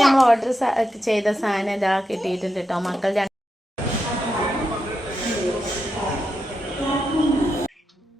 നമ്മൾ ഓർഡർ ചെയ്ത സാധനം ഇതാ കിട്ടിയിട്ടുണ്ട് കേട്ടോ മക്കൾ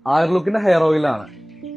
ആയർലുക്കിന്റെ ഹെയർ ഓയിലാണ്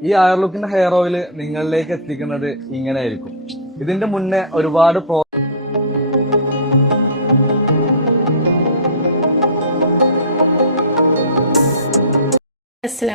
ഈ ആയർലുക്കിന്റെ ഹെയർ ഓയിൽ നിങ്ങളിലേക്ക് എത്തിക്കുന്നത് ഇങ്ങനെ ആയിരിക്കും ഇതിന്റെ മുന്നേ ഒരുപാട് പ്രോ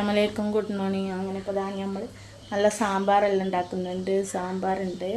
വലൈക്കും ഗുഡ് മോർണിംഗ് അങ്ങനെ ഇപ്പോൾ നമ്മൾ നല്ല സാമ്പാറെല്ലാം ഉണ്ടാക്കുന്നുണ്ട് സാമ്പാറുണ്ട്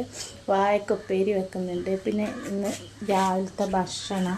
വായക്കൊപ്പേരി വെക്കുന്നുണ്ട്. പിന്നെ ഇന്ന് രാവിലത്തെ ഭക്ഷണം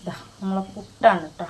ഇതാ നമ്മളെ പുട്ടാണ് കേട്ടോ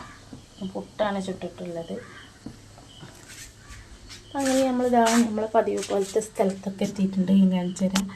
പുട്ടാണ് ചുട്ടിട്ടുള്ളത്. അങ്ങനെ നമ്മൾ ഇതാ നമ്മൾ പതിവ് പോലത്തെ സ്ഥലത്തൊക്കെ എത്തിയിട്ടുണ്ട്. ഈ കാണിച്ചുതരാം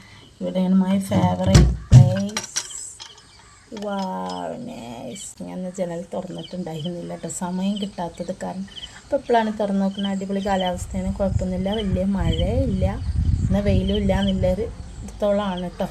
ഇവിടെയാണ് മൈ ഫേവറേറ്റ് പ്ലേസ് വാ നൈസ് ഞാൻ ജനൽ തുറന്നിട്ടുണ്ടായിരുന്നില്ല കേട്ടോ സമയം കിട്ടാത്തത് കാരണം അപ്പോൾ ഇപ്പോഴാണ് തുറന്നു നോക്കുന്നത് അടിപൊളി കാലാവസ്ഥയാണ്. കുഴപ്പമൊന്നുമില്ല. വലിയ മഴയില്ല. എന്നാൽ വെയിലും ഇല്ല എന്നുള്ളൊരു ഇടത്തോളമാണ് കേട്ടോ.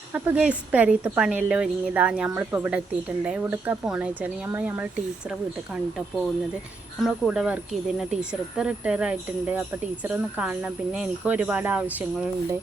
അപ്പോൾ ഗൈസ് പെരീത്ത പണിയെല്ലാം ഒരുങ്ങിയതാ. നമ്മളിപ്പോൾ ഇവിടെ എത്തിയിട്ടുണ്ട്. ഇവിടേക്കാ പോകണമെന്ന് വെച്ചാൽ നമ്മൾ നമ്മളെ ടീച്ചറെ വീട്ടിൽ കണ്ടിട്ട് പോകുന്നത്. നമ്മൾ കൂടെ വർക്ക് ചെയ്തിരുന്ന ടീച്ചർ ഇപ്പോൾ റിട്ടയർ ആയിട്ടുണ്ട്. അപ്പോൾ ടീച്ചറൊന്ന് കാണണം. പിന്നെ എനിക്ക് ഒരുപാട് ആവശ്യങ്ങളുണ്ട്.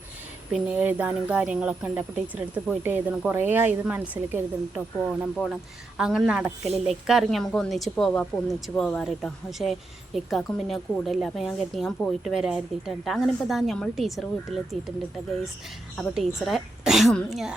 പിന്നെ എഴുതാനും കാര്യങ്ങളൊക്കെ ഉണ്ട് അപ്പോൾ ടീച്ചറെ അടുത്ത് പോയിട്ട് എഴുതണം കുറേ ഇത് മനസ്സിലേക്ക് എഴുതണം കേട്ടോ പോകണം പോകണം അങ്ങനെ നടക്കലില്ല ഇക്കറിഞ്ഞ് നമുക്ക് ഒന്നിച്ച് പോവാം അപ്പോൾ ഒന്നിച്ച് പോവാറ് കേട്ടോ പക്ഷേ ഇക്കാക്കും പിന്നെ കൂടല്ല അപ്പോൾ ഞാൻ കരുതി ഞാൻ പോയിട്ട് വരാതിട്ടാണ് അങ്ങനെ ഇപ്പോൾ ഇതാ നമ്മൾ ടീച്ചർ വീട്ടിലെത്തിയിട്ടുണ്ട് കേട്ടോ ഗൈസ് അപ്പോൾ ടീച്ചറെ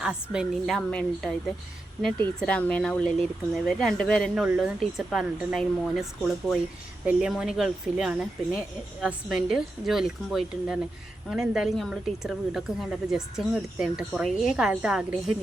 ഹസ്ബൻഡിന്റെ അമ്മയുണ്ട് ഇത് പിന്നെ ടീച്ചർ അമ്മയാണ് ഉള്ളിലിരിക്കുന്നത് ഇവർ രണ്ടുപേരും തന്നെ ഉള്ളൂ എന്ന് ടീച്ചർ പറഞ്ഞിട്ടുണ്ടായിരുന്നു മോന് സ്കൂളിൽ പോയി. വലിയ മോന് ഗൾഫിലാണ്. പിന്നെ ഹസ്ബൻഡ് ജോലിക്കും പോയിട്ടുണ്ടായിരുന്നു അങ്ങനെ എന്തായാലും നമ്മൾ ടീച്ചർ വീടൊക്കെ കണ്ടപ്പോൾ ജസ്റ്റ് അങ്ങ് എടുത്തേണ്ട കുറേ കാലത്ത് ആഗ്രഹം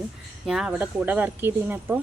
ഞാൻ അവിടെ കൂടെ വർക്ക് ചെയ്തതിനപ്പോൾ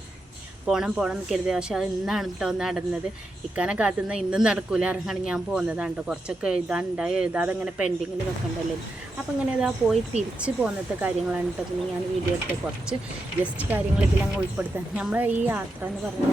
പോണം പോകണം എന്ന് കരുതി. പക്ഷെ അത് ഇന്നാണ് കേട്ടോ നടന്നത്. ഇക്കാനെ കാത്തുനിന്ന് ഇന്നും നടക്കൂല ഇറങ്ങാണ് ഞാൻ പോകുന്നതാണ് കേട്ടോ കുറച്ചൊക്കെ എഴുതാനുണ്ടായി. എഴുതാതെ ഇങ്ങനെ പെൻഡിങ്ങിൽ വെക്കണ്ടല്ലേ അപ്പോൾ ഇങ്ങനെ ഇതാ പോയി തിരിച്ച് പോകുന്നത്തെ കാര്യങ്ങളാണ് കേട്ടോ പിന്നെ ഞാൻ വീഡിയോ എടുത്ത് കുറച്ച് ജസ്റ്റ് കാര്യങ്ങൾ ഇതിലങ്ങ് ഉൾപ്പെടുത്താൻ. നമ്മൾ ഈ യാത്ര എന്ന് പറഞ്ഞാൽ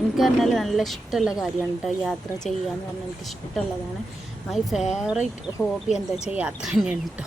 എനിക്ക് പറഞ്ഞാൽ നല്ല ഇഷ്ടമുള്ള കാര്യമാണ് കേട്ടോ യാത്ര ചെയ്യുക എന്ന് പറഞ്ഞാൽ എനിക്ക് ഇഷ്ടമുള്ളതാണ്. മൈ ഫേവറേറ്റ് ഹോബി എന്താ വെച്ചാൽ യാത്ര തന്നെയാണ് കേട്ടോ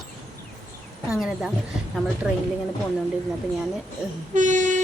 അങ്ങനെ ഇതാ നമ്മൾ ട്രെയിനിൽ ഇങ്ങനെ പോന്നുകൊണ്ടിരുന്നു അപ്പോൾ ഞാൻ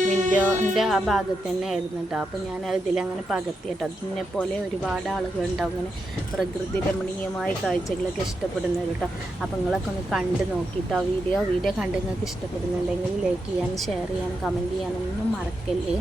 വിൻഡോന്റെ ആ ഭാഗത്ത് തന്നെ ആയിരുന്നു കേട്ടോ അപ്പോൾ ഞാൻ ഇതിലങ്ങനെ പകർത്തി കേട്ടോ അതിനെ പോലെ ഒരുപാട് ആളുകളുണ്ടാവും അങ്ങനെ പ്രകൃതി രമണീയമായ കാഴ്ചകളൊക്കെ ഇഷ്ടപ്പെടുന്നവർ കേട്ടോ അപ്പോൾ നിങ്ങളൊക്കെ ഒന്ന് കണ്ട് നോക്കിയിട്ടോ വീഡിയോ വീഡിയോ കണ്ട് നിങ്ങൾക്ക് ഇഷ്ടപ്പെടുന്നുണ്ടെങ്കിൽ ലൈക്ക് ചെയ്യാനും ഷെയർ ചെയ്യാനും കമന്റ് ചെയ്യാനൊന്നും മറക്കല്ലേ.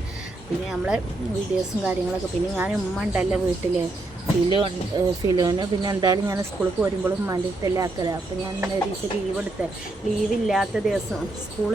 പിന്നെ നമ്മളെ വീഡിയോസും കാര്യങ്ങളൊക്കെ. പിന്നെ ഞാൻ ഉമ്മ ഉണ്ടല്ലോ വീട്ടിൽ ഫിലോ ഫിലോന് പിന്നെ എന്തായാലും ഞാൻ സ്കൂളിൽ പോരുമ്പോഴും അടുത്തല്ലേ ആക്കല. അപ്പോൾ ഞാൻ ഒരു ദിവസം ലീവ് ഇല്ലാത്ത ദിവസം സ്കൂൾ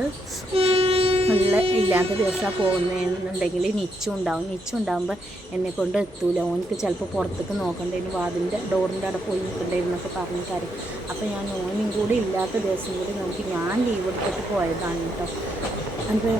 നല്ല ഇല്ലാത്ത ദിവസമാണ് പോകുന്നതെന്നുണ്ടെങ്കിൽ നിച്ചും ഉണ്ടാവും. നിച്ചും ഉണ്ടാകുമ്പോൾ എന്നെ കൊണ്ട് എത്തൂല. ഓനിക്ക് ചിലപ്പോൾ പുറത്തേക്ക് നോക്കണ്ടേന് വാതിന്റെ ഡോറിന്റെ അവിടെ പോയി നിൽക്കണ്ടേന്നൊക്കെ പറഞ്ഞ കാര്യം. അപ്പോൾ ഞാൻ ഓനും കൂടി ഇല്ലാത്ത ദിവസം കൂടി നോക്കി ഞാൻ ലീവ് എടുത്തിട്ട് പോയതാണ് കേട്ടോ എന്നിട്ട്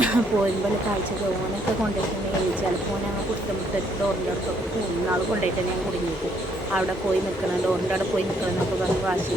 ഞങ്ങൾ പോരുമ്പോൾ കാഴ്ച ഓനൊക്കെ കൊണ്ടുപോയിട്ടുണ്ടെങ്കിൽ ചിലപ്പോൾ ഞങ്ങൾ കുറ്റമുട്ട ഡോറിന്റെ അടുത്തൊക്കെ പോകും നാൾ കൊണ്ടുപോയിട്ട് ഞാൻ കുടുങ്ങിയിട്ട് അവിടെ പോയി നിൽക്കണം ഡോറിന്റെ അവിടെ പോയി നിൽക്കണം പറഞ്ഞ് വാശി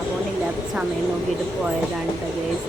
അപ്പോൾ ഇല്ലാത്ത സമയം നോക്കിയിട്ട് പോയതാണ് ഗേസ്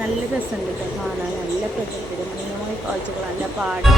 നല്ല രസമുണ്ട് കേട്ടോ കാണാൻ. നല്ല പ്രകൃതി രമണീയമായ കാഴ്ചകൾ. നല്ല പാടം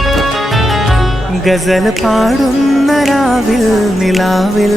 ഗസൽ പാടുന്ന രാവിൽ നിലാവിൽ.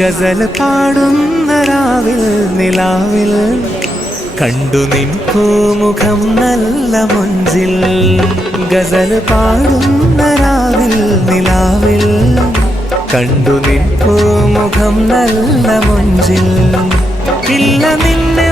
ഗസൽ പാടുന്ന രാവിൽ നിലാവിൽ. കണ്ടു നിൻ പൂമുഖം നല്ല മൊഞ്ചിൽ ഗസൽ പാടുന്ന രാവിൽ നിലാവിൽ. കണ്ടു നിൻ പൂമുഖം നല്ല മൊഞ്ചിൽ ഇല്ല നിന്നെ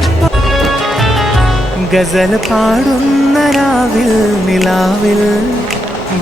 ഗസൽ പാടുന്ന രാവിൽ നിലാവിൽ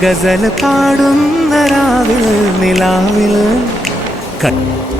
ഗസൽ പാടുന്ന രാവിൽ നിലാവിൽ. ക-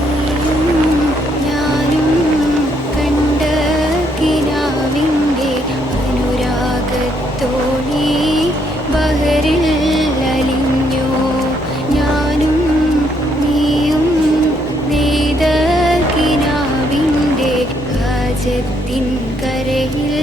കാജത്തിൻ കരയിൽ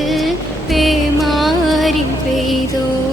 പേമാരി പെയ്തോ?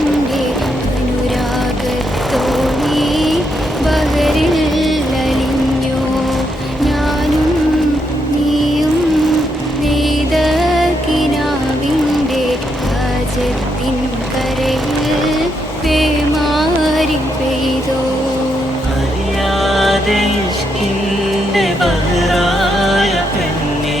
അറിയാതെ ഇഷ്കിന്റെ ബഹറായ പെണ്ണെ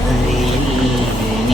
അറിയില്ലെനിക്കെന്ത്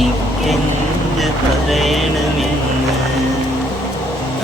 പറയണമെന്ന്.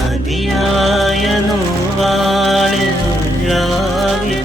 അതിയായ നോവാണ്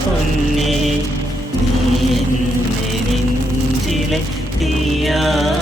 പൊന്നെ നീ എന്നെ നെഞ്ചിലെ തീയാണ്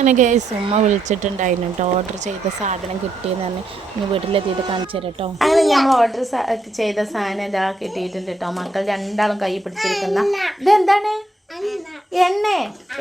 അങ്ങനെ ഗേസ് ഉമ്മ വിളിച്ചിട്ടുണ്ടായിരുന്നു കേട്ടോ ഓർഡർ ചെയ്ത സാധനം കിട്ടിയെന്ന് പറഞ്ഞ് ഇനി വീട്ടിലെത്തിയിട്ട് കാണിച്ചു തരാം കേട്ടോ അങ്ങനെ ഞങ്ങൾ ഓർഡർ ചെയ്ത സാധനം ഇതാ കിട്ടിയിട്ടുണ്ട് കേട്ടോ മക്കൾ രണ്ടാളും കൈ പിടിച്ചിരിക്കുന്ന. ഇതെന്താണ്? എണ്ണ.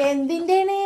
എന്തിന്റെയാണ്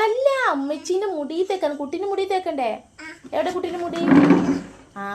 അല്ല അമ്മച്ചീന്റെ മുടി തേക്കണം. കുട്ടീന്റെ മുടി തേക്കണ്ടേ? എവിടെ കുട്ടീന്റെ മുടി? ആ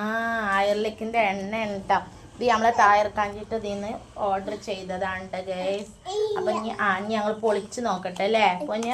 അയർലിക്കിന്റെ എണ്ണ കേട്ടോ ഇത് നമ്മളെ തായർ കാഞ്ചിട്ട് ഇതിന്ന് ഓർഡർ ചെയ്തതാണ് ഗൈസ് അപ്പൊ ഇനി ആ ഞങ്ങൾ പൊളിച്ച് നോക്കട്ടെ അല്ലേ? പൊഞ്ഞ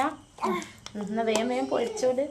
എന്നാ വേഗം വേഗം പൊഴിച്ചോട്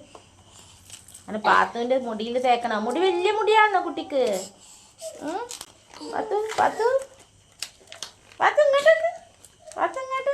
അങ്ങനെ പാത്തുവിന്റെ മുടിയിൽ തേക്കണം? മുടി വലിയ മുടിയാണോ കുട്ടിക്ക്? പാത്തു പാത്തു. പാത്തു ഇങ്ങോട്ട്. പാത്തു ഇങ്ങോട്ട്.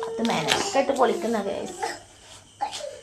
പാത്തു മെനക്കെട്ട് പൊളിക്കുന്ന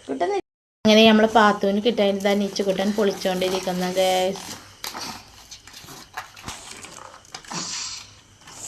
കിട്ടുന്നില്ല. അങ്ങനെ നമ്മളെ പാത്തുവിന് കിട്ടാൻ ഇതാ നീച്ചു കിട്ടാൻ പൊളിച്ചോണ്ടിരിക്കുന്ന ഗേസ്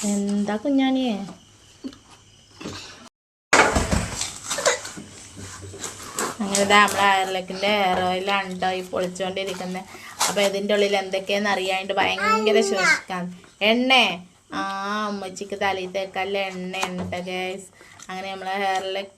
എന്താ കുഞ്ഞാണിയേ അങ്ങനെ ഇതാ നമ്മളെ അയർലക്കിന്റെ ഹെയർ ഓയിലാണ് കേട്ടോ ഈ പൊളിച്ചുകൊണ്ടിരിക്കുന്നത് അപ്പോൾ ഇതിന്റെ ഉള്ളിൽ എന്തൊക്കെയാണെന്ന് അറിയാണ്ട് ഭയങ്കര ശോഷിക്കാൻ എണ്ണ? ആ അമ്മച്ചിക്ക് തലയിൽ തേക്കല്ല എണ്ണ ഉണ്ട് ഗേസ് അങ്ങനെ നമ്മളെ ഹെയറിലേക്ക്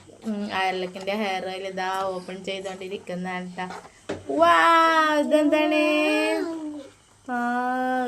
അയർലക്കിന്റെ ഹെയർ ഓയിൽ ഇതാ ഓപ്പൺ ചെയ്തുകൊണ്ടിരിക്കുന്നതാണ് കേട്ടോ വാ ഇതെന്താണ്? ആ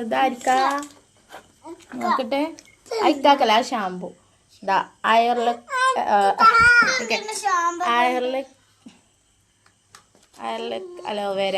ഇതായിരിക്കാം നോക്കട്ടെ. അയക്കാക്കല്ല ആ ഷാമ്പു ഇതാ അയർലക് അയർലക് അയർലക് അലോവേര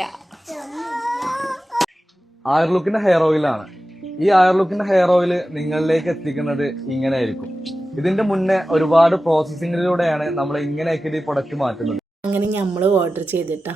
ആയുർലുക്കിന്റെ ഹെയർ ഓയിലാണ് ഈ ആയുർലുക്കിന്റെ ഹെയർ ഓയിൽ നിങ്ങളിലേക്ക് എത്തിക്കുന്നത് ഇങ്ങനെ ആയിരിക്കും ഇതിന്റെ മുന്നേ ഒരുപാട് പ്രോസസ്സിങ്ങിലൂടെയാണ് നമ്മൾ ഇങ്ങനെയൊക്കെ ഈ പ്രൊഡക്റ്റ് മാറ്റുന്നത്. അങ്ങനെ നമ്മൾ ഓർഡർ ചെയ്തിട്ടാ.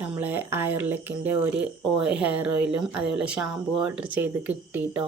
നമ്മളെ അയർലക്കിന്റെ ഒരു ഹെയർ ഓയിലും അതേപോലെ ഷാമ്പു ഓർഡർ ചെയ്ത് കിട്ടിയിട്ടോ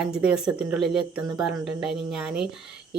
അഞ്ച് ദിവസത്തിന്റെ ഉള്ളിൽ എത്തുമെന്ന് പറഞ്ഞിട്ടുണ്ടായിരുന്നു. ഞാൻ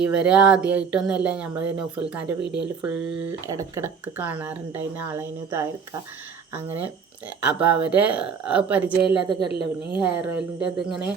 ഇവരെ ആദ്യമായിട്ടൊന്നുമല്ല നമ്മൾ നൗഫൽ ഖാന്റെ വീഡിയോയിൽ ഫുൾ ഇടക്കിടക്ക് കാണാറുണ്ടായിരുന്നു ആളതിന് താഴ്ക്ക അങ്ങനെ അപ്പോൾ അവരെ പരിചയമില്ലാത്ത കേട്ടില്ല. പിന്നെ ഈ ഹെയർ ഓയിലിന്റെ അതിങ്ങനെ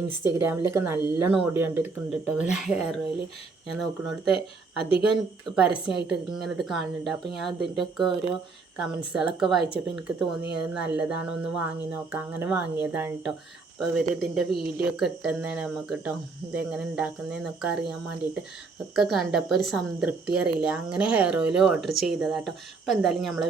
ഇൻസ്റ്റഗ്രാമിലൊക്കെ നല്ലോണം ഓടിക്കൊണ്ടിരിക്കുന്നുണ്ട് കേട്ടോ അവരെ ഹെയർ ഓയിൽ ഞാൻ നോക്കുന്നിടത്ത് അധികം എനിക്ക് പരസ്യമായിട്ട് ഇങ്ങനെ ഇത് കാണുന്നുണ്ട്. അപ്പോൾ ഞാൻ ഇതിന്റെ ഒക്കെ ഓരോ കമൻസുകളൊക്കെ വായിച്ചപ്പോൾ എനിക്ക് തോന്നി അത് നല്ലതാണ്? ഒന്ന് വാങ്ങി നോക്കാം. അങ്ങനെ വാങ്ങിയതാണ് കേട്ടോ. അപ്പോൾ ഇവർ ഇതിന്റെ വീഡിയോ ഒക്കെ ഇട്ടെന്നാണ് നമുക്ക് കേട്ടോ ഇതെങ്ങനെ ഉണ്ടാക്കുന്നതെന്നൊക്കെ അറിയാൻ വേണ്ടിയിട്ട് ഒക്കെ കണ്ടപ്പോൾ ഒരു സംതൃപ്തി അറിയില്ല. അങ്ങനെ ഹെയർ ഓയിൽ ഓർഡർ ചെയ്തതാട്ടോ. അപ്പോൾ എന്തായാലും നമ്മളെ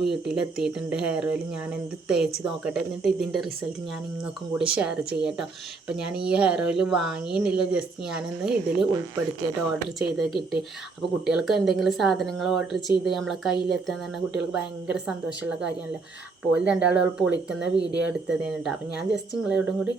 വീട്ടിലെത്തിയിട്ടുണ്ട് ഹെയർ ഓയിൽ ഞാൻ എന്ത് തേച്ച് നോക്കട്ടെ. എന്നിട്ട് ഇതിന്റെ റിസൾട്ട് ഞാൻ നിങ്ങൾക്കും കൂടി ഷെയർ ചെയ്യട്ടോ. അപ്പോൾ ഞാൻ ഈ ഹെയർ ഓയിൽ വാങ്ങിയിരുന്നില്ല ജസ്റ്റ് ഞാനൊന്ന് ഇതിൽ ഉൾപ്പെടുത്തിയിട്ട് ഓർഡർ ചെയ്ത് കിട്ടി. അപ്പോൾ കുട്ടികൾക്ക് എന്തെങ്കിലും സാധനങ്ങൾ ഓർഡർ ചെയ്ത് നമ്മളെ കയ്യിലെത്താൻ തന്നെ കുട്ടികൾക്ക് ഭയങ്കര സന്തോഷമുള്ള കാര്യമല്ലോ? അപ്പോൾ രണ്ടാളുകൾ പൊളിക്കുന്ന വീഡിയോ എടുത്തതേന് കേട്ടോ. അപ്പോൾ ഞാൻ ജസ്റ്റ് നിങ്ങളോടും കൂടി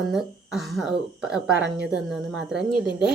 ഒന്ന് പറഞ്ഞു തന്നു മാത്രം. ഇതിന്റെ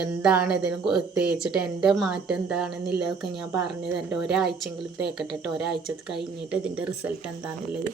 എന്താണ് ഇതിന് തേച്ചിട്ട് എന്റെ മാറ്റം എന്താണെന്നുള്ളതൊക്കെ ഞാൻ പറഞ്ഞത് എന്റെ ഒരാഴ്ചയെങ്കിലും തേക്കട്ടെ കേട്ടോ. ഒരാഴ്ച കഴിഞ്ഞിട്ട് ഇതിന്റെ റിസൾട്ട് എന്താണെന്നുള്ളത്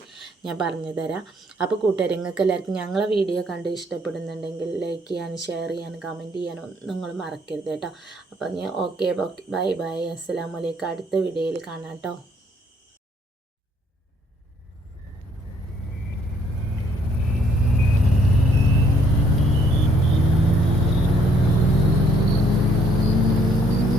ഞാൻ പറഞ്ഞു തരാം. അപ്പോൾ കൂട്ടുകാരിങ്ങൾക്ക് എല്ലാവർക്കും ഞങ്ങളെ വീഡിയോ കണ്ട് ഇഷ്ടപ്പെടുന്നുണ്ടെങ്കിൽ ലൈക്ക് ചെയ്യാനും ഷെയർ ചെയ്യാനും കമന്റ് ചെയ്യാനും നിങ്ങൾ മറക്കരുത് കേട്ടോ. അപ്പോൾ ഞാൻ ഓക്കെ ബൈ ബൈ അസ്സലാമലൈക്കും അടുത്ത വീഡിയോയിൽ കാണാം കേട്ടോ.